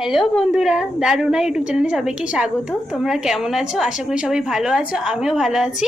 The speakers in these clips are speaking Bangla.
হ্যালো বন্ধুরা। দারুণা ইউটিউব চ্যানেলে সবাইকে স্বাগত। তোমরা কেমন আছো? আশা করি সবাই ভালো আছো আমিও ভালো আছি।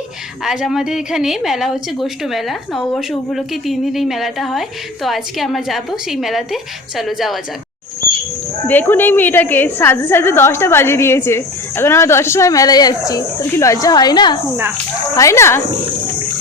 আজ আমাদের এখানে মেলা হচ্ছে গোষ্ঠ মেলা। নববর্ষ উপলক্ষে তিন দিন এই মেলাটা হয়। তো আজকে আমরা যাব সেই মেলাতে। চলো যাওয়া যাক। দেখুন এই মেয়েটাকে সাজতে সাজতে দশটা বাজিয়ে দিয়েছে। এখন আমরা দশটার সময় মেলায় যাচ্ছি। তোর কি লজ্জা হয় না? না। হয় না?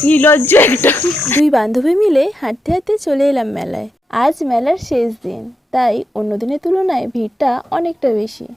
নির্লজ্জ একটা দুই বান্ধবী মিলে হাঁটতে হাঁটতে চলে এলাম মেলায়। আজ মেলার শেষ দিন তাই অন্য দিনের তুলনায় ভিড়টা অনেকটা বেশি।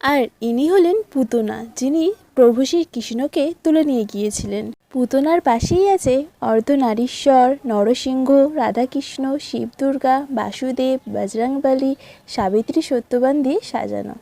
আর ইনি হলেন পুতনা যিনি প্রভু শ্রীকৃষ্ণকে তুলে নিয়ে গিয়েছিলেন। পুতনার পাশেই আছে অর্ধনারীশ্বর নরসিংহ রাধাকৃষ্ণ শিব দুর্গা বাসুদেব বজরংবলী সাবিত্রী সত্যবান দিয়ে সাজানো।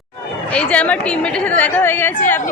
এই যে আমার টিমমেটের সাথে দেখা হয়ে গেছে আপনি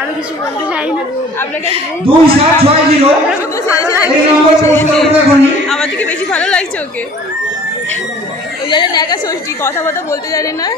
আমি কিছু বলতে চাই না। আপনাকে আমার থেকে বেশি ভালো লাগছে ওকে। ওই জানে একা ষষ্ঠী কথা কথা বলতে জানে না।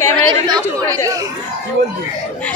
ক্যামেরা দেখলে চুপ করে যায়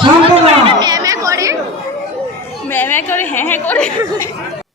সম্পূর্ণ। ম্যামে করে হ্যাঁ হ্যাঁ করে।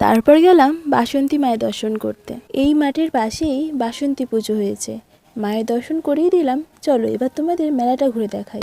তারপর গেলাম বাসন্তী মায়ের দর্শন করতে। এই মাঠের পাশেই বাসন্তী পুজো হয়েছে। মায়ের দর্শন করেই দিলাম। চলো এবার তোমাদের মেলাটা ঘুরে দেখাই।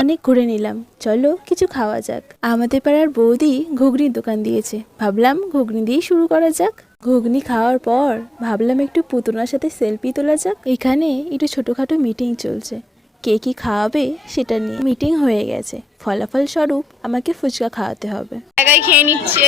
অনেক ঘুরে নিলাম। চলো কিছু খাওয়া যাক। আমাদের পাড়ার বৌদি ঘুগনির দোকান দিয়েছে। ভাবলাম ঘুগনি দিয়েই শুরু করা যাক। ঘুগনি খাওয়ার পর ভাবলাম একটু পুতুনার সাথে সেলফি তোলা যাক। এখানে একটু ছোটোখাটো মিটিং চলছে। কে কি খাওয়াবে সেটা নিয়ে মিটিং হয়ে গেছে। ফলাফল স্বরূপ আমাকে ফুচকা খাওয়াতে হবে। জায়গায় খেয়ে নিচ্ছে।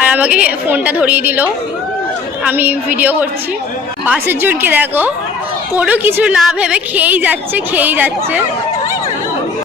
আর আমাকে ফোনটা ধরিয়ে দিল। আমি ভিডিও করছি। পাশের জনকে দেখো। কোনো কিছু না ভেবে খেয়েই যাচ্ছে খেয়েই যাচ্ছে।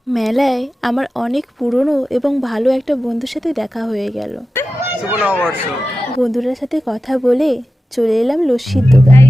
মেলায় আমার অনেক পুরনো এবং ভালো একটা বন্ধুর সাথে দেখা হয়ে গেল। বন্ধুটার সাথে কথা বলে চলে এলাম লস্যির দোকানে।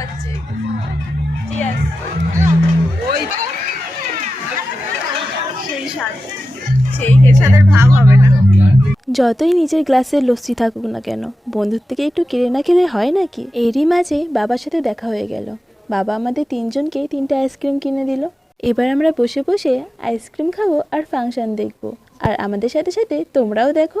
যতই নিজের গ্লাসের লস্যি থাকুক না কেন বন্ধুর থেকে একটু কিনে না খেলে হয় নাকি? এরই মাঝে বাবার সাথে দেখা হয়ে গেল। বাবা আমাদের তিনজনকে তিনটে আইসক্রিম কিনে দিল। এবার আমরা বসে বসে আইসক্রিম খাব আর ফাংশন দেখব। আর আমাদের সাথে সাথে তোমরাও দেখো।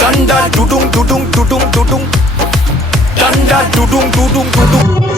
Danda dudung dudung dudung dudung. Danda dudung.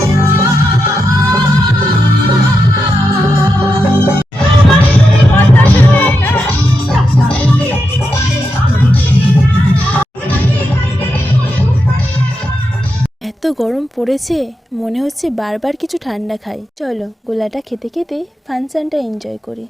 গরম পড়েছে, মনে হচ্ছে বারবার কিছু ঠান্ডা খাই। চলো, গোলাটা খেতে খেতে ফাংশনটা এনজয় করি।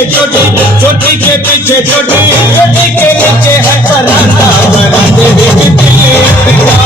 छोटी छोटी के पीछे छोटी छोटी के नीचे है पराठा बनाते हुए पिल्ला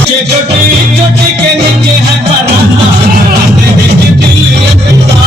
छोटी छोटी के नीचे है पराठा बनाते हुए पिल्ला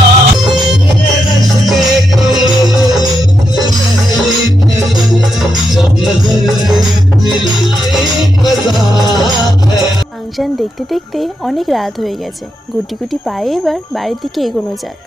ফাংশন দেখতে দেখতে অনেক রাত হয়ে গেছে গুটি গুটি পায়ে এবার বাড়ির দিকে এগোনো যাক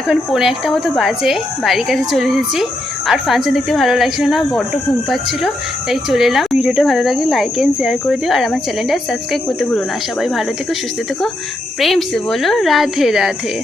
এখন পৌনে একটা মতো বাজে, বাড়ির কাছে চলে এসেছি। আর ফাংশন দেখতে ভালো লাগছিল না, বড্ড ঘুম পাচ্ছিল, তাই চলে এলাম। ভিডিওটা ভালো লাগে লাইক অ্যান্ড শেয়ার করে দিও, আর আমার চ্যানেলটা সাবস্ক্রাইব করতে ভুলো না। সবাই ভালো থেকো, সুস্থ থেকো। প্রেমসে বলো, রাধে রাধে।